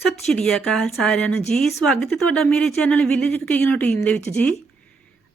ਸਤਿ ਸ਼੍ਰੀ ਅਕਾਲ ਸਾਰਿਆਂ ਨੂੰ ਜੀ, ਸਵਾਗਤ ਹੈ ਤੁਹਾਡਾ ਮੇਰੇ ਚੈਨਲ ਵਿਲੇਜ ਕੁਕਿੰਗ ਰੂਟੀਨ ਦੇ ਵਿੱਚ ਜੀ।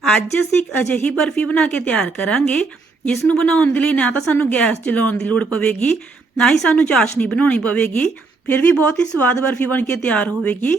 ਅੱਜ ਅਸੀਂ ਇੱਕ ਅਜਿਹੀ ਬਰਫੀ ਬਣਾ ਕੇ ਤਿਆਰ ਕਰਾਂਗੇ, ਜਿਸ ਨੂੰ ਬਣਾਉਣ ਦੇ ਲਈ ਨਾ ਤਾਂ ਸਾਨੂੰ ਗੈਸ ਜਲਾਉਣ ਦੀ ਲੋੜ ਪਵੇਗੀ, ਨਾ ਹੀ ਸਾਨੂੰ ਚਾਸ਼ਨੀ ਬਣਾਉਣੀ ਪਵੇਗੀ, ਫਿਰ ਵੀ ਬਹੁਤ ਹੀ ਸਵਾਦ ਬਰਫੀ ਬਣ ਕੇ ਤਿਆਰ ਹੋਵੇਗੀ।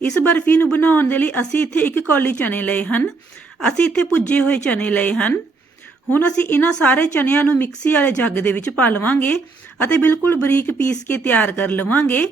ਇਸ ਬਰਫੀ ਨੂੰ ਬਣਾਉਣ ਦੇ ਲਈ ਅਸੀਂ ਇੱਥੇ ਇੱਕ ਕੌਲੀ ਚਨੇ ਲਏ ਹਨ। ਅਸੀਂ ਇੱਥੇ ਭੁੱਜੇ ਹੋਏ ਚਨੇ ਲਏ ਹਨ। ਹੁਣ ਅਸੀਂ ਇਹਨਾਂ ਸਾਰੇ ਚਨਿਆਂ ਨੂੰ ਮਿਕਸੀ ਵਾਲੇ ਜੱਗ ਦੇ ਵਿੱਚ ਪਾ ਲਵਾਂਗੇ ਅਤੇ ਬਿਲਕੁਲ ਬਰੀਕ ਪੀਸ ਕੇ ਤਿਆਰ ਕਰ ਲਵਾਂਗੇ।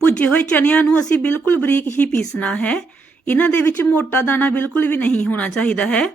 ਭੁੱਜੇ ਹੋਏ ਚਨਿਆਂ ਨੂੰ ਅਸੀਂ ਬਿਲਕੁਲ ਬਰੀਕ ਹੀ ਪੀਸਣਾ ਹੈ। ਇਹਨਾਂ ਦੇ ਵਿੱਚ ਮੋਟਾ ਦਾਣਾ ਬਿਲਕੁਲ ਵੀ ਨਹੀਂ ਹੋਣਾ ਚਾਹੀਦਾ ਹੈ।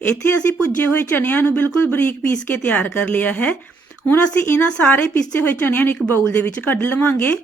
ਇੱਥੇ ਅਸੀਂ ਭੁੱਜੇ ਹੋਏ ਚਨਿਆਂ ਨੂੰ ਬਿਲਕੁਲ ਬਰੀਕ ਪੀਸ ਕੇ ਤਿਆਰ ਕਰ ਲਿਆ ਹੈ। ਹੁਣ ਅਸੀਂ ਇਹਨਾਂ ਸਾਰੇ ਪੀਸੇ ਹੋਏ ਚਨਿਆਂ ਨੂੰ ਇੱਕ ਬਾਉਲ ਦੇ ਵਿੱਚ ਕੱਢ ਲਵਾਂਗੇ।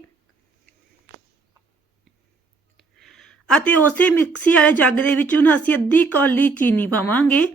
ਅਤੇ ਉਸੇ ਮਿਕਸੀ ਵਾਲੇ ਜੱਗ ਦੇ ਵਿੱਚ ਹੁਣ ਅਸੀਂ ਅੱਧੀ ਕੌਲੀ ਚੀਨੀ ਪਾਵਾਂਗੇ।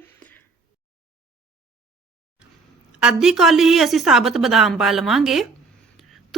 ਅੱਧੀ ਕੌਲੀ ਹੀ ਅਸੀਂ ਸਾਬਤ ਬਦਾਮ ਪਾ ਲਵਾਂਗੇ।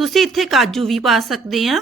ਤੁਸੀਂ ਇੱਥੇ ਕਾਜੂ ਵੀ ਪਾ ਸਕਦੇ ਆ।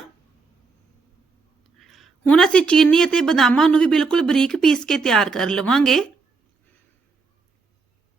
ਹੁਣ ਅਸੀਂ ਚੀਨੀ ਅਤੇ ਬਦਾਮਾਂ ਨੂੰ ਵੀ ਬਿਲਕੁਲ ਬਰੀਕ ਪੀਸ ਕੇ ਤਿਆਰ ਕਰ ਲਵਾਂਗੇ।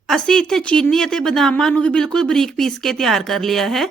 ਅਸੀਂ ਇੱਥੇ ਚੀਨੀ ਅਤੇ ਬਦਾਮਾਂ ਨੂੰ ਵੀ ਬਿਲਕੁਲ ਬਰੀਕ ਪੀਸ ਕੇ ਤਿਆਰ ਕਰ ਲਿਆ ਹੈ।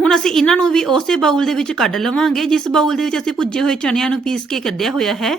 ਹੁਣ ਅਸੀਂ ਇਹਨਾਂ ਨੂੰ ਵੀ ਉਸੇ ਬਾਉਲ ਦੇ ਵਿੱਚ ਕੱਢ ਲਵਾਂਗੇ, ਜਿਸ ਬਾਉਲ ਦੇ ਵਿੱਚ ਅਸੀਂ ਭੁੱਜੇ ਹੋਏ ਚਣਿਆਂ ਨੂੰ ਪੀਸ ਕੇ ਕੱਢਿਆ ਹੋਇਆ ਹੈ।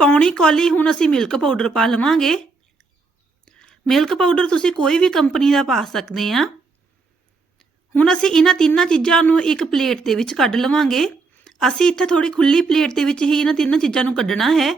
ਪੌਣੀ ਕੌਲੀ ਹੁਣ ਅਸੀਂ ਮਿਲਕ ਪਾਊਡਰ ਪਾ ਲਵਾਂਗੇ। ਮਿਲਕ ਪਾਊਡਰ ਤੁਸੀਂ ਕੋਈ ਵੀ ਕੰਪਨੀ ਦਾ ਪਾ ਸਕਦੇ ਆ। ਹੁਣ ਅਸੀਂ ਇਹਨਾਂ ਤਿੰਨਾਂ ਚੀਜ਼ਾਂ ਨੂੰ ਇੱਕ ਪਲੇਟ ਦੇ ਵਿੱਚ ਕੱਢ ਲਵਾਂਗੇ। ਅਸੀਂ ਇੱਥੇ ਥੋੜੀ ਖੁੱਲੀ ਪਲੇਟ ਦੇ ਵਿੱਚ ਹੀ ਇਹਨਾਂ ਤਿੰਨਾਂ ਚੀਜ਼ਾਂ ਨੂੰ ਕੱਢਣਾ ਹੈ।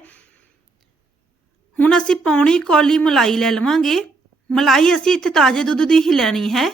ਹੁਣ ਅਸੀਂ ਪੌਣੀ ਕੌਲੀ ਮਲਾਈ ਲੈ ਲਵਾਂਗੇ। ਮਲਾਈ ਅਸੀਂ ਇੱਥੇ ਤਾਜ਼ੇ ਦੁੱਧ ਦੀ ਹੀ ਲੈਣੀ ਹੈ।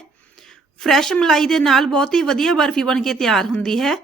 ਫਰੈਸ਼ ਮਲਾਈ ਦੇ ਨਾਲ ਬਹੁਤ ਹੀ ਵਧੀਆ ਬਰਫੀ ਬਣ ਕੇ ਤਿਆਰ ਹੁੰਦੀ ਹੈ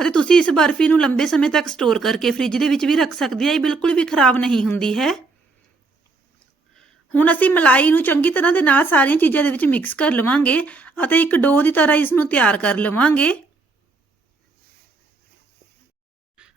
ਅਤੇ ਤੁਸੀਂ ਇਸ ਬਰਫੀ ਨੂੰ ਲੰਬੇ ਸਮੇਂ ਤੱਕ ਸਟੋਰ ਕਰਕੇ ਫ੍ਰਿਜ ਦੇ ਵਿੱਚ ਵੀ ਰੱਖ ਸਕਦੇ ਆ। ਇਹ ਬਿਲਕੁਲ ਵੀ ਖਰਾਬ ਨਹੀਂ ਹੁੰਦੀ ਹੈ। ਹੁਣ ਅਸੀਂ ਮਲਾਈ ਨੂੰ ਚੰਗੀ ਤਰ੍ਹਾਂ ਦੇ ਨਾਲ ਸਾਰੀਆਂ ਚੀਜ਼ਾਂ ਦੇ ਵਿੱਚ ਮਿਕਸ ਕਰ ਲਵਾਂਗੇ ਅਤੇ ਇੱਕ ਡੋ ਦੀ ਤਰ੍ਹਾਂ ਇਸ ਨੂੰ ਤਿਆਰ ਕਰ ਲਵਾਂਗੇ।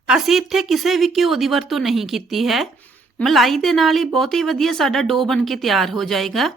ਅਸੀਂ ਇੱਥੇ ਕਿਸੇ ਵੀ ਘਿਓ ਦੀ ਵਰਤੋਂ ਨਹੀਂ ਕੀਤੀ ਹੈ। ਮਲਾਈ ਦੇ ਨਾਲ ਹੀ ਬਹੁਤ ਹੀ ਵਧੀਆ ਸਾਡਾ ਡੋ ਬਣ ਕੇ ਤਿਆਰ ਹੋ ਜਾਏਗਾ।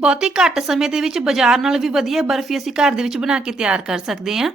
ਬਹੁਤ ਹੀ ਘੱਟ ਸਮੇਂ ਦੇ ਵਿੱਚ ਬਾਜ਼ਾਰ ਨਾਲ ਵੀ ਵਧੀਆ ਬਰਫੀ ਅਸੀਂ ਘਰ ਦੇ ਵਿੱਚ ਬਣਾ ਕੇ ਤਿਆਰ ਕਰ ਸਕਦੇ ਹਾਂ।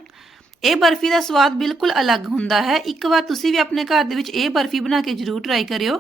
ਇਹ ਬਰਫੀ ਦਾ ਸਵਾਦ ਬਿਲਕੁਲ ਅਲੱਗ ਹੁੰਦਾ ਹੈ। ਇੱਕ ਵਾਰ ਤੁਸੀਂ ਵੀ ਆਪਣੇ ਘਰ ਦੇ ਵਿੱਚ ਇਹ ਬਰਫੀ ਬਣਾ ਕੇ ਜ਼ਰੂਰ ਟਰਾਈ ਕਰਿਓ।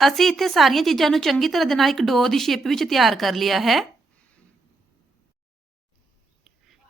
ਅਸੀਂ ਇੱਥੇ ਸਾਰੀਆਂ ਚੀਜ਼ਾਂ ਨੂੰ ਚੰਗੀ ਤਰ੍ਹਾਂ ਦੇ ਨਾਲ ਇੱਕ ਡੋ ਦੀ ਸ਼ੇਪ ਵਿੱਚ ਤਿਆਰ ਕਰ ਲਿਆ ਹੈ।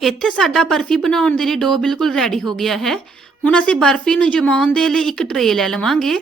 ਇੱਥੇ ਸਾਡਾ ਬਰਫੀ ਬਣਾਉਣ ਦੇ ਲਈ ਡੋ ਬਿਲਕੁਲ ਰੈਡੀ ਹੋ ਗਿਆ ਹੈ। ਹੁਣ ਅਸੀਂ ਬਰਫੀ ਨੂੰ ਜਮਾਉਣ ਦੇ ਲਈ ਇੱਕ ਟਰੇ ਲੈ ਲਵਾਂਗੇ।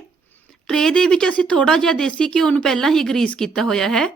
ਟਰੇ ਦੇ ਵਿੱਚ ਅਸੀਂ ਥੋੜਾ ਜਿਹਾ ਦੇਸੀ ਘਿਓ ਨੂੰ ਪਹਿਲਾਂ ਹੀ ਗਰੀਸ ਕੀਤਾ ਹੋਇਆ ਹੈ।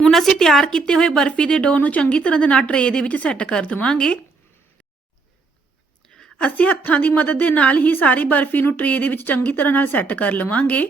ਹੁਣ ਅਸੀਂ ਤਿਆਰ ਕੀਤੇ ਹੋਏ ਬਰਫੀ ਦੇ ਡੋ ਨੂੰ ਚੰਗੀ ਤਰ੍ਹਾਂ ਦੇ ਨਾਲ ਟਰੇ ਦੇ ਵਿੱਚ ਸੈੱਟ ਕਰ ਦਵਾਂਗੇ। ਅਸੀਂ ਹੱਥਾਂ ਦੀ ਮਦਦ ਦੇ ਨਾਲ ਹੀ ਸਾਰੀ ਬਰਫੀ ਨੂੰ ਟਰੇ ਦੇ ਵਿੱਚ ਚੰਗੀ ਤਰ੍ਹਾਂ ਨਾਲ ਸੈੱਟ ਕਰ ਲਵਾਂਗੇ।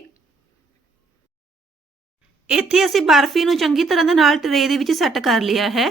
ਇੱਥੇ ਅਸੀਂ ਬਰਫੀ ਨੂੰ ਚੰਗੀ ਤਰ੍ਹਾਂ ਦੇ ਨਾਲ ਟਰੇ ਦੇ ਵਿੱਚ ਸੈੱਟ ਕਰ ਲਿਆ ਹੈ।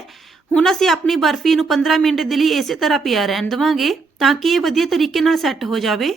ਹੁਣ ਅਸੀਂ ਆਪਣੀ ਬਰਫੀ ਨੂੰ 15 ਮਿੰਟ ਦੇ ਲਈ ਇਸੇ ਤਰ੍ਹਾਂ ਪਿਆ ਰਹਿਣ ਦੇਵਾਂਗੇ ਤਾਂ ਕਿ ਇਹ ਵਧੀਆ ਤਰੀਕੇ ਨਾਲ ਸੈੱਟ ਹੋ ਜਾਵੇ।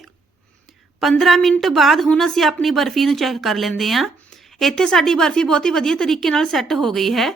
15 ਮਿੰਟ ਬਾਅਦ ਹੁਣ ਅਸੀਂ ਆਪਣੀ ਬਰਫੀ ਨੂੰ ਚੈੱਕ ਕਰ ਲੈਂਦੇ ਹਾਂ। ਇੱਥੇ ਸਾਡੀ ਬਰਫੀ ਬਹੁਤ ਹੀ ਵਧੀਆ ਤਰੀਕੇ ਨਾਲ ਸੈੱਟ ਹੋ ਗਈ ਹੈ।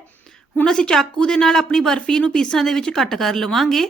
ਹੁਣ ਅਸੀਂ ਚਾਕੂ ਦੇ ਨਾਲ ਆਪਣੀ ਬਰਫੀ ਨੂੰ ਪੀਸਾਂ ਦੇ ਵਿੱਚ ਕੱਟ ਕਰ ਲਵਾਂਗੇ।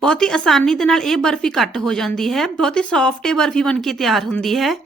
ਬਹੁਤ ਹੀ ਆਸਾਨੀ ਦੇ ਨਾਲ ਇਹ ਬਰਫੀ ਕੱਟ ਹੋ ਜਾਂਦੀ ਹੈ। ਬਹੁਤ ਹੀ ਸੌਫਟ ਇਹ ਬਰਫੀ ਬਣ ਕੇ ਤਿਆਰ ਹੁੰਦੀ ਹੈ।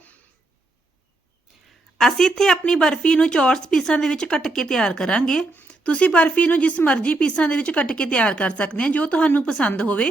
ਅਸੀਂ ਇੱਥੇ ਆਪਣੀ ਬਰਫੀ ਨੂੰ ਚੌਰਸ ਪੀਸਾਂ ਦੇ ਵਿੱਚ ਕੱਟ ਕੇ ਤਿਆਰ ਕਰਾਂਗੇ। ਤੁਸੀਂ ਬਰਫੀ ਨੂੰ ਜਿਸ ਮਰਜ਼ੀ ਪੀਸਾਂ ਦੇ ਵਿੱਚ ਕੱਟ ਕੇ ਤਿਆਰ ਕਰ ਸਕਦੇ ਹੋ, ਜੋ ਤੁਹਾਨੂੰ ਪਸੰਦ ਹੋਵੇ।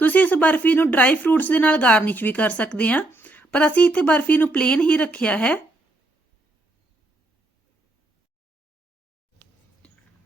ਤੁਸੀਂ ਇਸ ਬਰਫੀ ਨੂੰ ਡਰਾਈ ਫਰੂਟਸ ਦੇ ਨਾਲ ਗਾਰਨਿਸ਼ ਵੀ ਕਰ ਸਕਦੇ ਆ ਪਰ ਅਸੀਂ ਇੱਥੇ ਬਰਫੀ ਨੂੰ ਪਲੇਨ ਹੀ ਰੱਖਿਆ ਹੈ।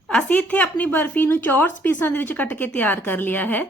ਅਸੀਂ ਇੱਥੇ ਆਪਣੀ ਬਰਫੀ ਨੂੰ ਚੌਰਸ ਪੀਸਾਂ ਦੇ ਵਿੱਚ ਕੱਟ ਕੇ ਤਿਆਰ ਕਰ ਲਿਆ ਹੈ।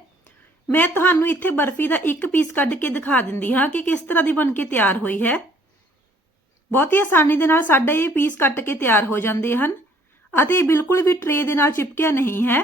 ਮੈਂ ਤੁਹਾਨੂੰ ਇੱਥੇ ਬਰਫੀ ਦਾ ਇੱਕ ਪੀਸ ਕੱਢ ਕੇ ਦਿਖਾ ਦਿੰਦੀ ਹਾਂ ਕਿ ਕਿਸ ਤਰ੍ਹਾਂ ਦੀ ਬਣ ਕੇ ਤਿਆਰ ਹੋਈ ਹੈ। ਬਹੁਤ ਹੀ ਆਸਾਨੀ ਦੇ ਨਾਲ ਸਾਡਾ ਇਹ ਪੀਸ ਕੱਟ ਕੇ ਤਿਆਰ ਹੋ ਜਾਂਦੇ ਹਨ। ਅਤੇ ਇਹ ਬਿਲਕੁਲ ਵੀ ਟਰੇ ਦੇ ਨਾਲ ਚਿਪਕਿਆ ਨਹੀਂ ਹੈ।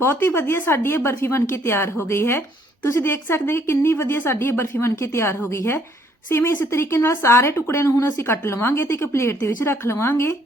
ਬਹੁਤ ਹੀ ਵਧੀਆ ਸਾਡੀ ਇਹ ਬਰਫੀ ਬਣ ਕੇ ਤਿਆਰ ਹੋ ਗਈ ਹੈ। ਤੁਸੀਂ ਦੇਖ ਸਕਦੇ ਹੋ ਕਿ ਕਿੰਨੀ ਵਧੀਆ ਸਾਡੀ ਇਹ ਬਰਫੀ ਬਣ ਕੇ ਤਿਆਰ ਹੋ ਗਈ ਹੈ। ਸੇਮ ਇਸੇ ਤਰੀਕੇ ਨਾਲ ਸਾਰੇ ਟੁਕੜਿਆਂ ਨੂੰ ਹੁਣ ਅਸੀਂ ਕੱਟ ਲਵਾਂਗੇ ਤੇ ਇੱਕ ਪਲੇਟ ਦੇ ਵਿੱਚ ਰੱਖ ਲਵਾਂਗੇ।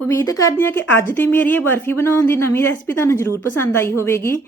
ਉਮੀਦ ਕਰਦੀ ਹਾਂ ਕਿ ਅੱਜ ਦੀ ਮੇਰੀ ਇਹ ਬਰਫੀ ਬਣਾਉਣ ਦੀ ਨਵੀਂ ਰੈਸਪੀ ਤੁਹਾਨੂੰ ਜ਼ਰੂਰ ਪਸੰਦ ਆਈ ਹੋਵੇਗੀ।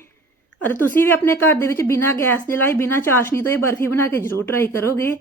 ਅਤੇ ਤੁਸੀਂ ਵੀ ਆਪਣੇ ਘਰ ਦੇ ਵਿੱਚ ਬਿਨਾਂ ਗੈਸ ਦੇ ਲਾਈ ਬਿਨਾਂ ਚਾਸ਼ਨੀ ਤੋਂ ਇਹ ਬਰਫੀ ਬਣਾ ਕੇ ਜ਼ਰੂਰ ਟਰਾਈ ਕਰੋਗੇ।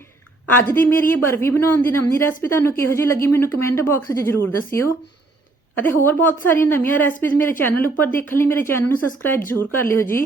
ਅੱਜ ਦੀ ਮੇਰੀ ਇਹ ਬਰਫੀ ਬਣਾਉਣ ਦੀ ਨਵੀਂ ਰੈਸਪੀ ਤੁਹਾਨੂੰ ਕਿਹੋ ਜਿਹੀ ਲੱਗੀ ਮੈਨੂੰ ਕਮੈਂਟ ਬਾਕਸ 'ਚ ਜ਼ਰੂਰ ਦੱਸਿਓ। ਅਤੇ ਹੋਰ ਬਹੁਤ ਸਾਰੀਆਂ ਨਵੀਆਂ ਰੈਸਪੀਜ਼ ਮੇਰੇ ਚੈਨਲ ਉੱਪਰ ਦੇਖਣ ਲਈ ਮੇਰੇ ਚੈਨਲ ਨੂੰ ਸਬਸਕ੍ਰਾਈਬ ਜ਼ਰੂਰ ਕਰ ਲਿਓ ਜੀ।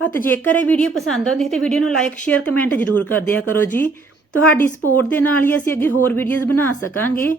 ਅਤੇ ਜੇਕਰ ਇਹ ਵੀਡੀਓ ਪਸੰਦ ਆਉਂਦੀ ਹੈ ਤਾਂ ਵੀਡੀਓ ਨੂੰ ਲਾਈਕ ਸ਼ੇਅਰ ਕਮੈਂਟ ਜ਼ਰੂਰ ਕਰ ਦਿਆ ਕਰੋ ਜੀ। ਤੁਹਾਡੀ ਸਪੋਰਟ ਦੇ ਨਾਲ ਹੀ ਅਸੀਂ ਅੱਗੇ ਹੋਰ ਵੀਡੀਓਜ਼ ਬਣਾ ਸਕਾਂਗੇ।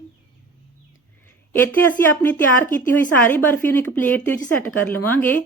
ਇੱਥੇ ਅਸੀਂ ਆਪਣੀ ਤਿਆਰ ਕੀਤੀ ਹੋਈ ਸਾਰੀ ਬਰਫੀ ਨੂੰ ਇੱਕ ਪਲੇਟ ਦੇ ਵਿੱਚ ਸੈੱਟ ਕਰ ਲਵਾਂਗੇ।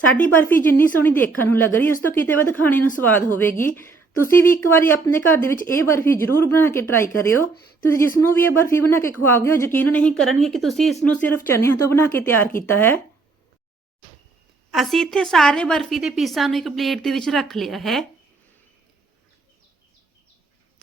ਸਾਡੀ ਬਰਫੀ ਜਿੰਨੀ ਸੋਹਣੀ ਦੇਖਣ ਨੂੰ ਲੱਗ ਰਹੀ ਉਸ ਤੋਂ ਕਿਤੇ ਵੱਧ ਖਾਣੇ ਨੂੰ ਸਵਾਦ ਹੋਵੇਗੀ। ਤੁਸੀਂ ਵੀ ਇੱਕ ਵਾਰੀ ਆਪਣੇ ਘਰ ਦੇ ਵਿੱਚ ਇਹ ਬਰਫੀ ਜ਼ਰੂਰ ਬਣਾ ਕੇ ਟਰਾਈ ਕਰਿਓ। ਤੁਸੀਂ ਜਿਸ ਨੂੰ ਵੀ ਇਹ ਬਰਫੀ ਬਣਾ ਕੇ ਖਵਾਓਗੇ, ਉਹ ਯਕੀਨ ਨਹੀਂ ਕਰਨਗੇ ਕਿ ਤੁਸੀਂ ਇਸ ਨੂੰ ਸਿਰਫ ਚਨਿਆਂ ਤੋਂ ਬਣਾ ਕੇ ਤਿਆਰ ਕੀਤਾ ਹੈ। ਅਸੀਂ ਇੱਥੇ ਸਾਰੇ ਬਰਫੀ ਦੇ ਪੀਸਾਂ ਨੂੰ ਇੱਕ ਪਲੇਟ ਦੇ ਵਿੱਚ ਰੱਖ ਲਿਆ ਹੈ।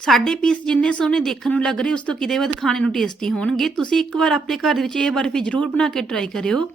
ਸਾਡੇ ਪੀਸ ਜਿੰਨੇ ਸੋਹਣੇ ਦੇਖਣ ਨੂੰ ਲੱਗ ਰਹੇ, ਉਸ ਤੋਂ ਕਿਤੇ ਵੱਧ ਖਾਣੇ ਨੂੰ ਟੇਸਟੀ ਹੋਣਗੇ। ਤੁਸੀਂ ਇੱਕ ਵਾਰ ਆਪਣੇ ਘਰ ਦੇ ਵਿੱਚ ਇਹ ਬਰਫੀ ਜ਼ਰੂਰ ਬਣਾ ਕੇ ਟਰਾਈ ਕਰਿਓ।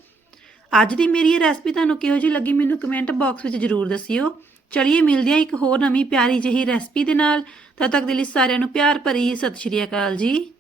ਅੱਜ ਦੀ ਮੇਰੀ ਇਹ ਰੈਸਪੀ ਤੁਹਾਨੂੰ ਕਿਹੋ ਜਿਹੀ ਲੱਗੀ, ਮੈਨੂੰ ਕਮੈਂਟ ਬਾਕਸ ਵਿੱਚ ਜ਼ਰੂਰ ਦੱਸਿਓ। ਚਲਿਏ ਮਿਲਦੇ ਹਾਂ ਇੱਕ ਹੋਰ ਨਵੀਂ ਪਿਆਰੀ ਜਿਹੀ ਰੈਸਪੀ ਦੇ ਨਾਲ, ਤਦ ਤੱਕ ਦੇ ਲਈ ਸਾਰਿਆਂ ਨੂੰ ਪਿਆਰ ਭਰੀ ਸਤਿ ਸ਼੍ਰੀ ਅਕਾਲ ਜੀ।